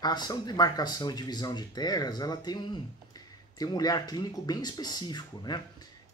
a ação de demarcação e divisão de terras, ela tem um, tem um olhar clínico bem específico, né?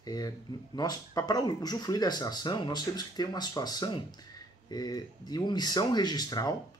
É, nós, para usufruir dessa ação, nós temos que ter uma situação é, de omissão registral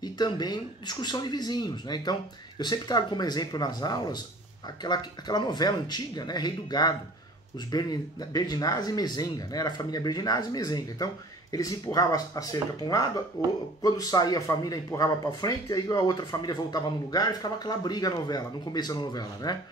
e também discussão de vizinhos. Né? Então, eu sempre trago como exemplo nas aulas aquela, aquela novela antiga, né? Rei do Gado, os Berdinazzi e Mezenga, né? era a família Berdinazzi e Mezenga. Então, eles empurravam a cerca para um lado, ou, quando saía a família empurrava para frente, aí a outra família voltava no lugar e ficava aquela briga novela, no começo da novela. Né?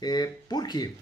É, por quê?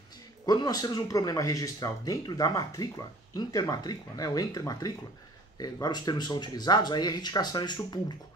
Quando nós temos um problema registral dentro da matrícula, intermatrícula, né, ou intermatrícula, é, vários termos são utilizados, aí é retificação isto público.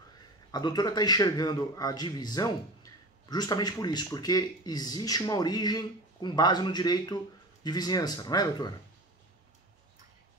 A doutora está enxergando a divisão justamente por isso, porque existe uma origem com base no direito de vizinhança, não é, doutora?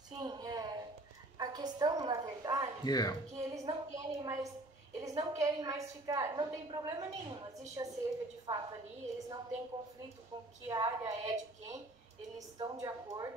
Sim, é, a questão, na verdade, yeah. que eles não querem mais eles não querem mais ficar, não tem problema nenhum, existe a cerca de fato ali, eles não têm conflito com que área é de quem, eles estão de acordo.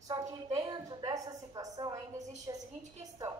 Só que dentro dessa situação ainda existe a seguinte questão: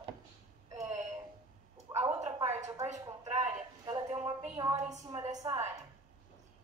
é, a outra parte, a parte contrária, ela tem uma penhora em cima dessa área.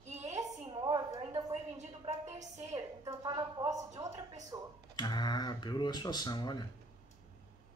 E esse imóvel ainda foi vendido para terceiro, então está na posse de outra pessoa. Ah, piorou a situação, olha.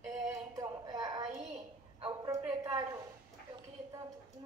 É, então, é, aí o proprietário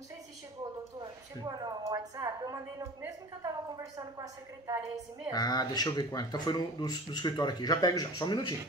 não sei se chegou, doutor. Chegou no WhatsApp? Eu mandei no mesmo que eu estava conversando com a secretária, é esse mesmo? Ah, deixa eu ver quando. Então foi no, do, do escritório aqui. Já pego já, só um minutinho.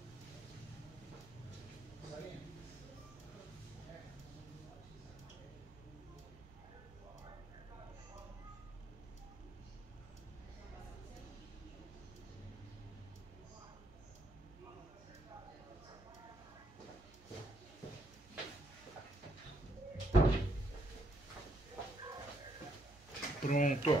Pronto.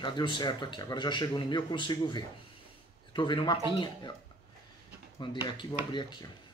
Já deu certo aqui. Agora já chegou no meu, eu consigo ver. Eu tô vendo um mapinha. Eu mandei aqui, vou abrir aqui, ó.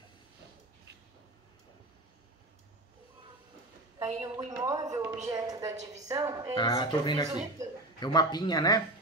Aí o imóvel, objeto da divisão... É ah, tô vendo aqui. É o mapinha, né?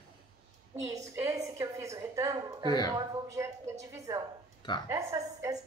Isso. Esse que eu fiz o retângulo é, é o imóvel, objeto da divisão. Tá. Essa, essa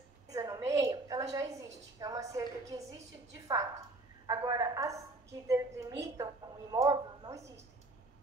no meio, ela já existe. É uma cerca que existe de fato. Agora, as que delimitam o imóvel não existem.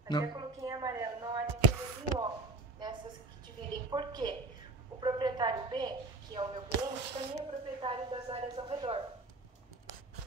Aqui não. eu coloquei em amarelo, não há divisões de imóvel, nessas que dividem. Por quê? O proprietário B, que é o meu cliente, também é proprietário das áreas ao redor.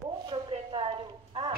O proprietário A,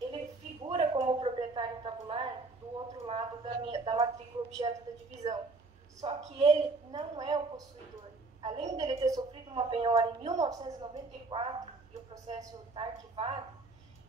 ele figura como proprietário tabular do outro lado da, minha, da matrícula objeto da divisão. Só que ele não é o possuidor. Além dele ter sofrido uma penhora em 1994 e o processo está arquivado,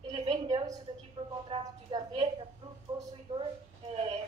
ele vendeu isso daqui por contrato de gaveta possuidor é,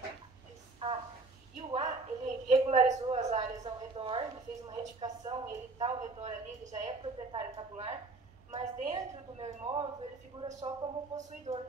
A. E o A, ele regularizou as áreas ao redor, ele fez uma retificação, ele está ao redor ali, ele já é proprietário tabular, mas dentro do meu imóvel ele figura só como possuidor.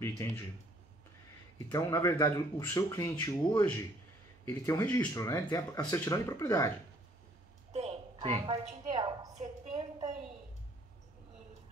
Entendi. Então, na verdade, o seu cliente hoje, ele tem um registro, né? Ele tem a certidão de propriedade. Tem, tem. a parte ideal, 70 e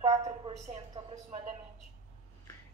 4% aproximadamente.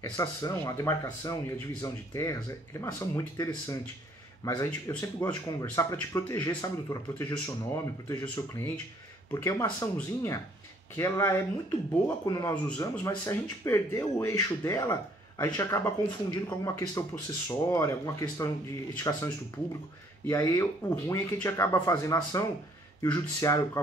Essa ação, a demarcação e a divisão de terras, é uma ação muito interessante. Mas a gente, eu sempre gosto de conversar para te proteger, sabe, doutora? Proteger o seu nome, proteger o seu cliente, porque é uma açãozinha que ela é muito boa quando nós usamos, mas se a gente perder o eixo dela, a gente acaba confundindo com alguma questão processória, alguma questão de edificação do público, e aí o ruim é que a gente acaba fazendo ação, e o judiciário, com a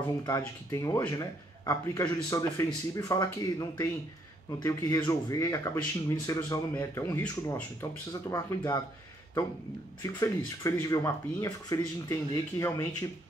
vontade que tem hoje, né, aplica a jurisdição defensiva e fala que não tem, não tem o que resolver e acaba extinguindo a seleção do mérito. É um risco nosso, então precisa tomar cuidado. Então, fico feliz, fico feliz de ver o mapinha, fico feliz de entender que realmente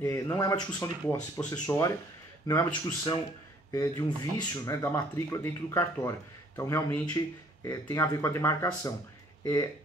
é, não é uma discussão de posse possessória, não é uma discussão é, de um vício né, da matrícula dentro do cartório. Então, realmente é, tem a ver com a demarcação. É,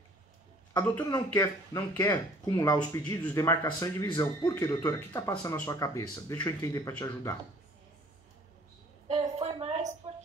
a doutora não quer, não quer acumular os pedidos de demarcação e divisão. Por que, doutora? O que está passando na sua cabeça? Deixa eu entender para te ajudar. É, foi mais porque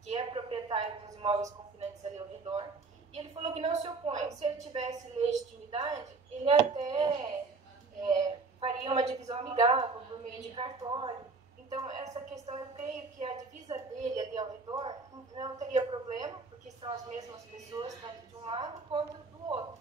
que é proprietário dos imóveis confinantes ali ao redor, e ele falou que não se opõe. Se ele tivesse legitimidade, ele até é, faria uma divisão amigável por meio de cartório. Então, essa questão, eu creio que a divisa dele ali ao redor não teria problema, porque são as mesmas pessoas, tanto de um lado quanto do outro.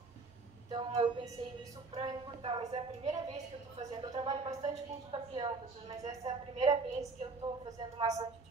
Então, eu pensei nisso para encurtar, mas é a primeira vez que eu estou fazendo. Eu trabalho bastante com o capião, mas essa é a primeira vez que eu estou fazendo uma ação de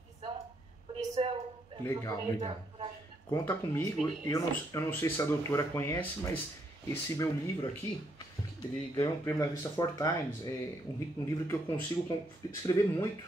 por isso eu. legal, legal. Conta comigo, eu não, eu não sei se a doutora conhece, mas esse meu livro aqui, ele ganhou um prêmio da revista Four Times, é um, um livro que eu consigo escrever muito,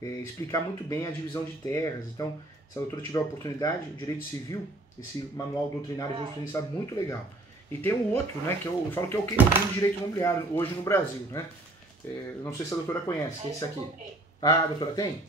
é, explicar muito bem a divisão de terras. Então, se a doutora tiver a oportunidade, Direito Civil, esse manual doutrinário de jurisprudência é muito legal. E tem um outro, né, que eu, eu falo que é o queridinho de direito imobiliário hoje no Brasil, né? É, eu não sei se a doutora conhece, esse aqui. Ah, a doutora tem?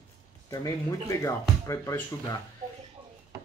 Também muito legal para estudar.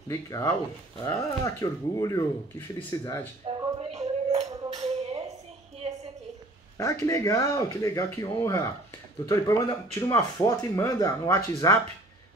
Legal. Ah, que orgulho, que felicidade. Eu comprei, eu comprei esse e esse aqui. Ah, que legal, que legal, que honra. Doutor, depois manda, tira uma foto e manda no WhatsApp,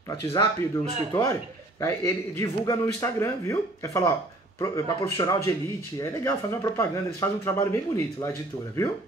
no WhatsApp do escritório. Aí ele divulga no Instagram, viu? É falar, ó, para profissional de elite, é legal fazer uma propaganda, eles fazem um trabalho bem bonito lá, editora, viu?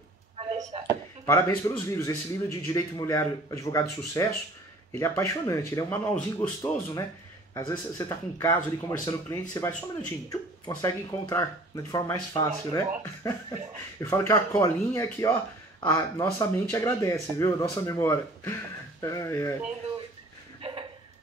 Parabéns pelos livros. Esse livro de Direito Mulher Advogado de Sucesso, ele é apaixonante, ele é um manualzinho gostoso, né? Às vezes você está com um caso ali conversando com o cliente, você vai só um minutinho, tchum, consegue encontrar de forma mais fácil, né? Eu falo que é a colinha que, ó, a nossa mente agradece, viu? Nossa memória. Ai, ai.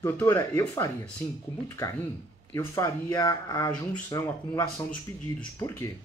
Doutora, eu faria, sim, com muito carinho, eu faria a junção, a acumulação dos pedidos. Por quê?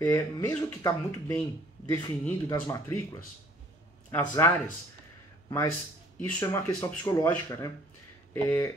É, mesmo que está muito bem definido nas matrículas, as áreas, mas isso é uma questão psicológica, né? É,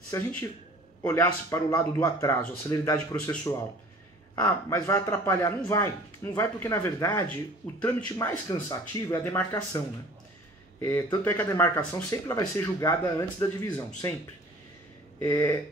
se a gente olhasse para o lado do atraso, a celeridade processual, ah, mas vai atrapalhar? Não vai. Não vai porque, na verdade, o trâmite mais cansativo é a demarcação. Né? É, tanto é que a demarcação sempre vai ser julgada antes da divisão, sempre. É,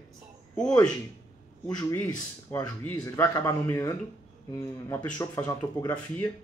hoje, o juiz ou a juíza ele vai acabar nomeando um, uma pessoa para fazer uma topografia.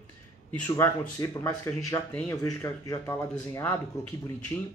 Isso vai acontecer, por mais que a gente já tenha, eu vejo que já está lá desenhado, croqui bonitinho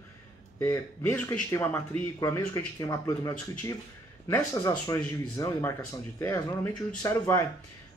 é, mesmo que a gente tenha uma matrícula, mesmo que a gente tenha uma planta descritivo, nessas ações de divisão e marcação de terras, normalmente o judiciário vai.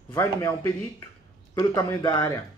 Vai nomear um perito, pelo tamanho da área,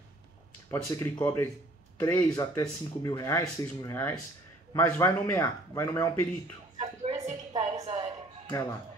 pode ser que ele cobre 3 até 5 mil reais, 6 mil reais, mas vai nomear, vai nomear um perito. 14 hectares a área. É lá.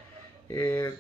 É,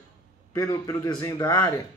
pelo, pelo desenho da área,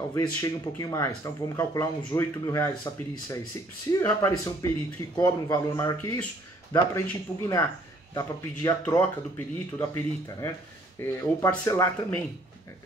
talvez chegue um pouquinho mais. Então vamos calcular uns 8 mil reais essa perícia aí. Se, se aparecer um perito que cobre um valor maior que isso, dá para a gente impugnar, dá para pedir a troca do perito ou da perita, né? É, ou parcelar também.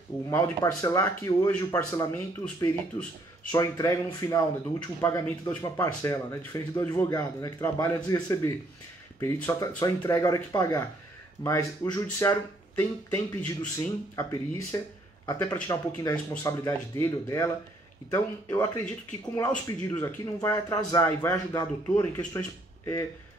O mal de parcelar é que hoje o parcelamento os peritos só entregam no final, né, do último pagamento da última parcela, né, diferente do advogado, né, que trabalha antes de receber. O perito só, tá, só entrega a hora que pagar. Mas o judiciário tem, tem pedido sim a perícia, até para tirar um pouquinho da responsabilidade dele ou dela. Então eu acredito que acumular os pedidos aqui não vai atrasar e vai ajudar a doutora em questões é,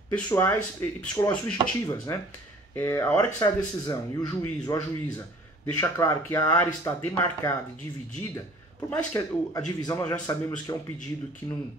pessoais e psicológicas subjetivas, né? É, a hora que sai a decisão e o juiz ou a juíza deixa claro que a área está demarcada e dividida, por mais que a, a divisão nós já sabemos que é um pedido que não,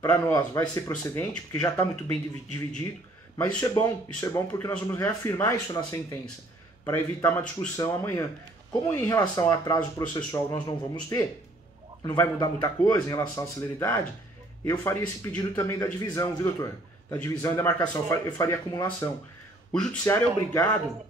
para nós vai ser procedente, porque já está muito bem dividido, mas isso é bom, isso é bom porque nós vamos reafirmar isso na sentença, para evitar uma discussão amanhã. Como em relação ao atraso processual nós não vamos ter, não vai mudar muita coisa em relação à celeridade, eu faria esse pedido também da divisão, viu, doutor? da divisão e da marcação, eu faria acumulação. O judiciário é obrigado,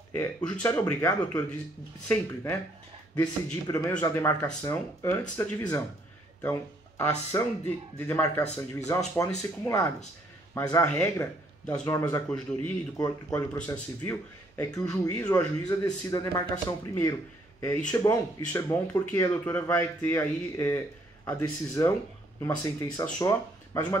é, o judiciário é obrigado, doutor, de, sempre, né, decidir pelo menos a demarcação antes da divisão. Então, a ação de, de demarcação e divisão elas podem ser acumuladas, mas a regra das normas da corregedoria e do Código de Processo Civil é que o juiz ou a juíza decida a demarcação primeiro. É, isso é bom, isso é bom porque a doutora vai ter aí é, a decisão numa sentença só mas uma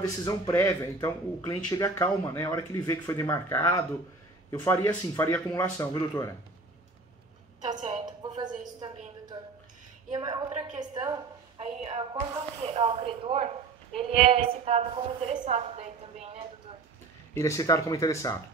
decisão prévia. Então o cliente ele acalma, né? A hora que ele vê que foi demarcado, eu faria assim, faria acumulação, viu, doutora? Tá certo, vou fazer isso também, doutor. E uma outra questão, aí, ah, quanto ao credor, ele é citado como interessado daí também, né, doutor? Ele é citado como interessado.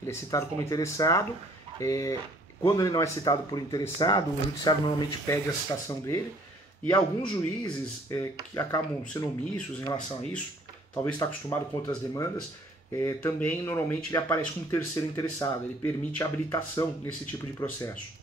Ele é citado como interessado. É, quando ele não é citado por interessado, o judiciário normalmente pede a citação dele. E alguns juízes é, que acabam sendo omissos em relação a isso, talvez está acostumado com outras demandas, é, também normalmente ele aparece como terceiro interessado, ele permite habilitação nesse tipo de processo.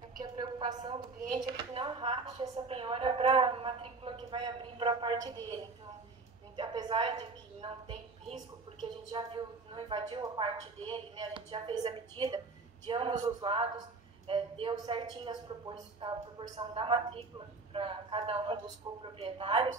É porque a preocupação do cliente é que não arraste essa penhora para a matrícula que vai abrir para a parte dele. Então, apesar de que não tem risco, porque a gente já viu, invadiu a parte dele, né? a gente já fez a medida de ambos os lados, é, deu certinho as a proporção da matrícula para cada um dos coproprietários.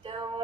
Então,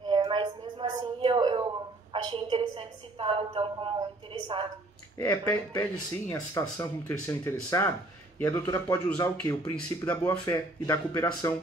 é, mas mesmo assim eu, eu achei interessante citá-lo então como interessado. É, pede sim a citação como terceiro interessado, e a doutora pode usar o quê? O princípio da boa-fé e da cooperação.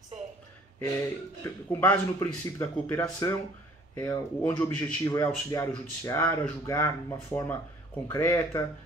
Sim. É, com base no princípio da cooperação, é, onde o objetivo é auxiliar o judiciário a julgar de uma forma concreta,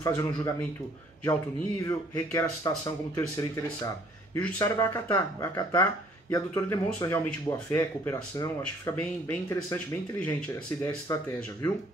fazendo um julgamento de alto nível, requer a citação como terceiro interessado. E o judiciário vai acatar, vai acatar e a doutora demonstra realmente boa fé, cooperação. Acho que fica bem, bem interessante, bem inteligente essa ideia, essa estratégia, viu?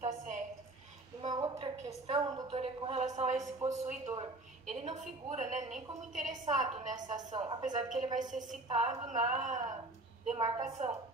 Tá certo. Uma outra questão, doutora, é com relação a esse possuidor. Ele não figura né, nem como interessado nessa ação, apesar de que ele vai ser citado na demarcação.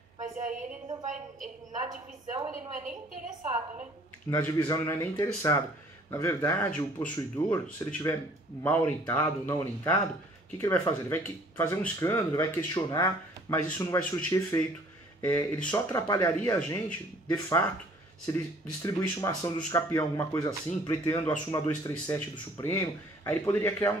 Mas aí ele não vai, ele, na divisão ele não é nem interessado, né? Na divisão ele não é nem interessado. Na verdade, o possuidor, se ele tiver mal orientado ou não orientado, que, que ele vai fazer? Ele vai fazer um escândalo, vai questionar, mas isso não vai surtir efeito. É, ele só atrapalharia a gente, de fato, se ele distribuísse uma ação do escapião, alguma coisa assim, pleiteando a súmula 237 do Supremo, aí ele poderia criar um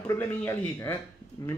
probleminha ali, né?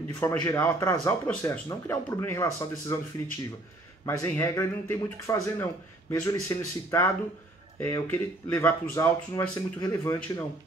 De forma geral, atrasar o processo, não criar um problema em relação à decisão definitiva. Mas em regra ele não tem muito o que fazer, não. Mesmo ele sendo citado, é, o que ele levar para os autos não vai ser muito relevante, não.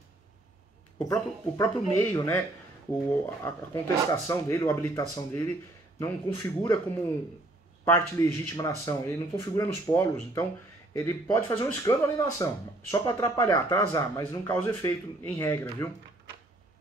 O próprio, o próprio meio, né? o, a, contestação dele, a habilitação dele, não configura como parte legítima na ação, ele não configura nos polos, então ele pode fazer um escândalo ali na ação, só para atrapalhar, atrasar, mas não causa efeito em regra, viu?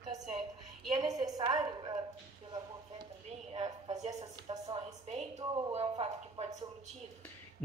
Tá certo. E é necessário, uh, pela boa fé também, uh, fazer essa citação a respeito ou é um fato que pode ser omitido?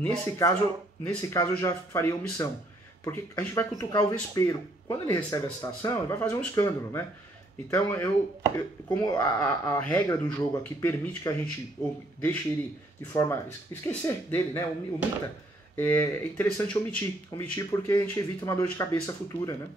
Nesse caso, nesse caso eu já faria omissão, porque a gente vai cutucar o vespeiro. Quando ele recebe a citação, ele vai fazer um escândalo, né? Então, eu, eu como a, a, regra do jogo aqui permite que a gente ou deixe ele de forma. esquecer dele, né? Omita. É interessante omitir. Omitir porque a gente evita uma dor de cabeça futura, né?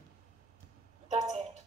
Tá certo.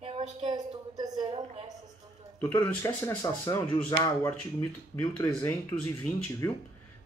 Eu acho que as dúvidas eram essas, doutor. Doutora, não esquece nessa ação de usar o artigo 1320, viu?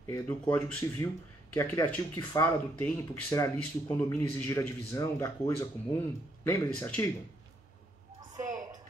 É, do Código Civil, que é aquele artigo que fala do tempo que será lícito o condomínio exigir a divisão da coisa comum. Lembra desse artigo?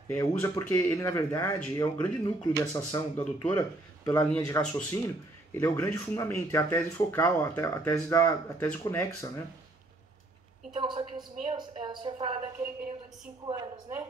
é, usa porque ele, na verdade, é o grande núcleo dessa ação da doutora, pela linha de raciocínio, ele é o grande fundamento, é a tese focal, a, te, a tese, da, a tese conexa, né? Então, só que os meus, é, o senhor fala daquele período de cinco anos, né?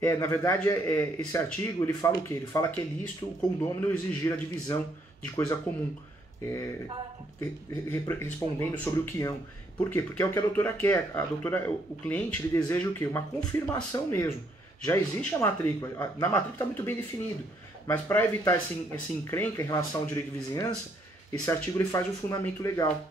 É, na verdade, é, é, esse artigo, ele fala o quê? Ele fala que é lícito o condômino exigir a divisão de coisa comum, é, ah, tá. respondendo sobre o quião. Por quê? Porque é o que a doutora quer. A doutora, o cliente, ele deseja o quê? Uma confirmação mesmo já existe a matrícula. Na matrícula está muito bem definido. Mas para evitar esse, esse encrenca em relação ao direito de vizinhança, esse artigo ele faz um fundamento legal.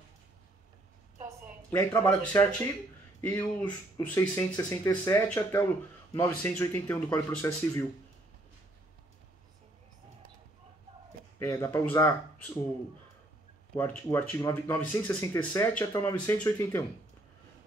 Tá. E aí trabalha com esse artigo e os, os 667 até o 981 do Código de Processo Civil. É, dá para usar o, o artigo 967 até o 981.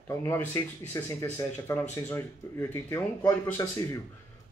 Então, 967 até 981, no Código de Processo Civil.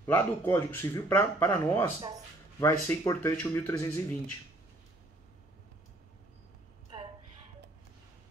Lá do Código Civil, pra, para nós, vai ser importante o 1320. É.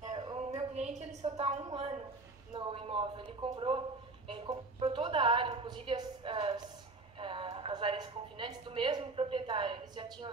É, o meu cliente ele só está um ano no imóvel. Ele comprou, ele comprou toda a área, inclusive as, as, as áreas confinantes, do mesmo proprietário. Eles já tinham,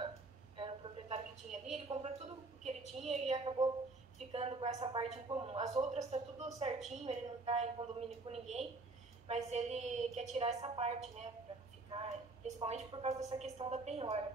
era o proprietário que tinha ali, ele comprou tudo o que ele tinha e acabou ficando com essa parte em comum. As outras está tudo certinho, ele não está em condomínio com ninguém, mas ele quer tirar essa parte, né, para ficar, principalmente por causa dessa questão da penhora.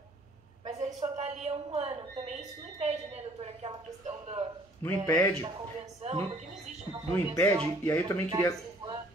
Mas ele só está ali há um ano. Também isso não impede, né, doutor, aquela questão da, não é, impede. da convenção, não, porque não existe uma Não impede, e aí eu também queria,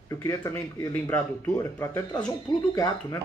eu queria também lembrar a doutora, para até trazer um pulo do gato, né,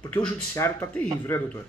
porque o judiciário está terrível, né, doutor?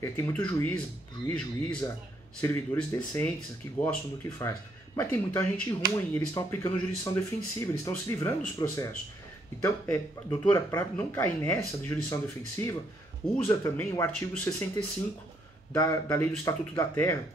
É, tem muito juiz, juiz, juíza, servidores decentes, que gostam do que faz. Mas tem muita gente ruim, eles estão aplicando jurisdição defensiva, eles estão se livrando dos processos. Então, é, doutora, para não cair nessa de jurisdição defensiva, usa também o artigo 65 da, da Lei do Estatuto da Terra,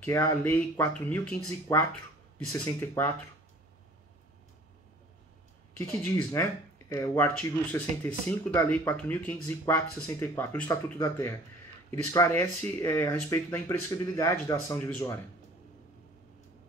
que é a Lei 4.504 de 64. O que, que diz, né? É o artigo 65 da Lei 4.504 de 64, o Estatuto da Terra. Ele esclarece é, a respeito da imprescribilidade da ação divisória.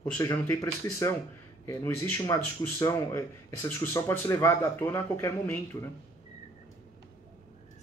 Ou seja, não tem prescrição. É, não existe uma discussão, é, essa discussão pode ser levada à tona a qualquer momento, né?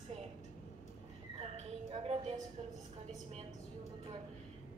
Certo. Ok, eu agradeço pelos esclarecimentos, viu, doutor?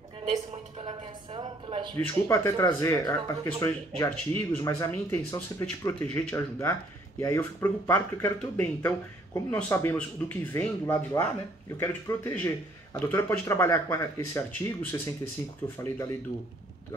Agradeço muito pela atenção, pela ajuda. Desculpa até trazer as questões de artigos, mas a minha intenção sempre é te proteger, te ajudar, e aí eu fico preocupado porque eu quero o teu bem. Então, como nós sabemos do que vem do lado de lá, né, eu quero te proteger. A doutora pode trabalhar com esse artigo 65 que eu falei da lei do,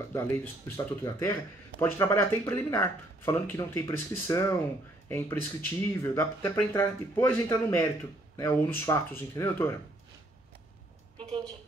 da, lei do Estatuto da Terra, pode trabalhar até em preliminar, falando que não tem prescrição, é imprescritível, dá até para entrar, depois entrar no mérito, né, ou nos fatos, entendeu, doutora? Entendi.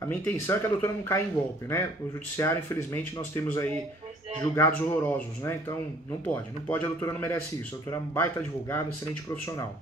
A minha intenção é que a doutora não caia em golpe, né? O judiciário, infelizmente, nós temos aí é, julgados horrorosos, né? Então, não pode, não pode, a doutora não merece isso. A doutora é um baita advogado, excelente profissional.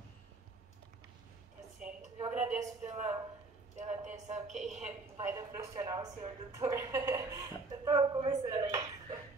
Tá certo. Eu agradeço pela, pela atenção que vai dar profissional, senhor doutor.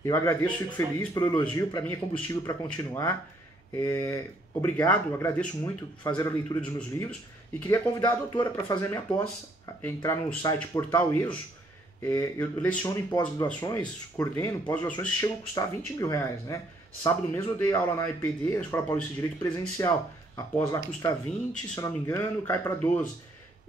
Eu agradeço, fico feliz pelo elogio. Para mim é combustível para continuar. É, obrigado, agradeço muito fazer a leitura dos meus livros e queria convidar a doutora para fazer a minha pós, entrar no site Portal ESO. É, eu leciono em pós-graduações, coordeno pós-graduações que chegam a custar 20 mil reais. Né? Sábado mesmo eu dei aula na IPD, a Escola Paulista de Direito Presencial. A pós lá custa 20, se eu não me engano, cai para 12.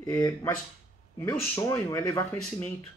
É, mas o meu sonho é levar conhecimento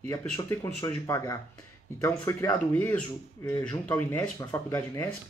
e a pessoa ter condições de pagar. Então foi criado o ESO é, junto ao Inesp, na faculdade Inesp.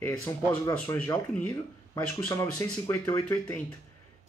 É, são pós-graduações de alto nível, mas custa R$ 958,80.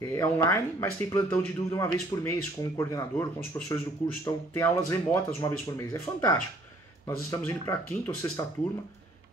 É, é online, mas tem plantão de dúvida uma vez por mês com o coordenador, com os professores do curso. Então tem aulas remotas uma vez por mês. É fantástico. Nós estamos indo para a quinta ou sexta turma.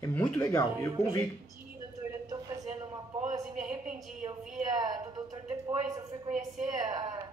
É muito legal. Eu convido. Eu doutor, eu estou fazendo uma pós e me arrependi. Eu vi a do doutor depois, eu fui conhecer a,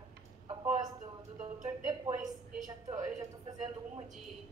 a pós do, do doutor depois. Eu já tô, eu já estou fazendo uma de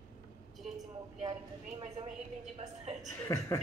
direito imobiliário também, mas eu me arrependi bastante.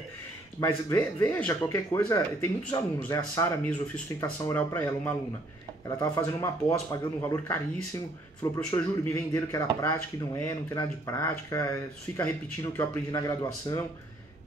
mas veja, qualquer coisa, tem muitos alunos, né? A Sara mesmo, eu fiz sustentação oral para ela, uma aluna. Ela estava fazendo uma pós, pagando um valor caríssimo. Falou, professor Júlio, me venderam que era prática e não é, não tem nada de prática, fica repetindo o que eu aprendi na graduação.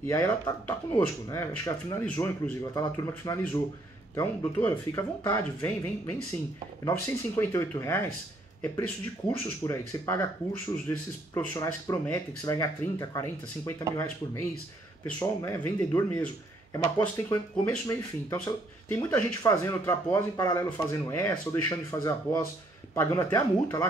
E aí ela tá, tá conosco, né? Acho que ela finalizou, inclusive, ela tá na turma que finalizou. Então, doutora, fica à vontade, vem, vem, vem sim. 958 reais é preço de cursos por aí, que você paga cursos desses profissionais que prometem que você vai ganhar 30, 40, 50 mil reais por mês. Pessoal, né, vendedor mesmo. É uma pós que tem começo, meio e fim. Então, tem muita gente fazendo outra pós, em paralelo fazendo essa, ou deixando de fazer a pós, pagando até a multa lá,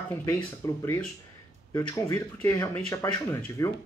compensa pelo preço. Eu te convido porque realmente é apaixonante, viu?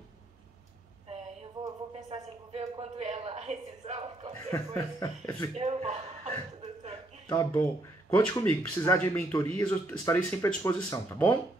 É, eu vou, vou pensar assim, vou ver quanto é a rescisão, qualquer coisa. eu volto, doutor. Tá bom. Conte comigo, precisar de mentorias, eu estarei sempre à disposição, tá bom?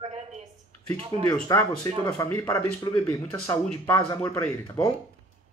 Eu agradeço. Fique tá com Deus, tá? Você e toda a família, parabéns pelo bebê. Muita saúde, paz, amor para ele, tá bom?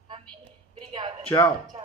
Amém. Obrigada. Tchau. Tchau.